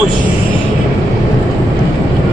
Ush.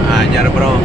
Ajar bro.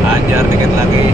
Ajar dikit lagi.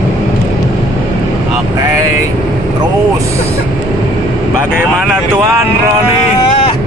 Oke, terus. Bagaimana Tuan Roni?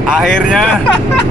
Akhirnya.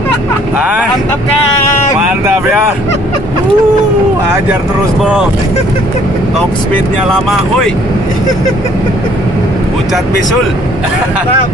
Mantap Kang. mantap ya. Uh, ajar terus bro. Top speednya lama, woi. Ucat bisul. Mantap.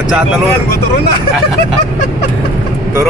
Pecah telur. Gua turun lah.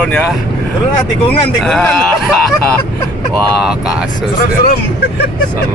Turun ya. Turun lah tikungan, tikungan. Wah, kasus. ya. Serem-serem. Serem.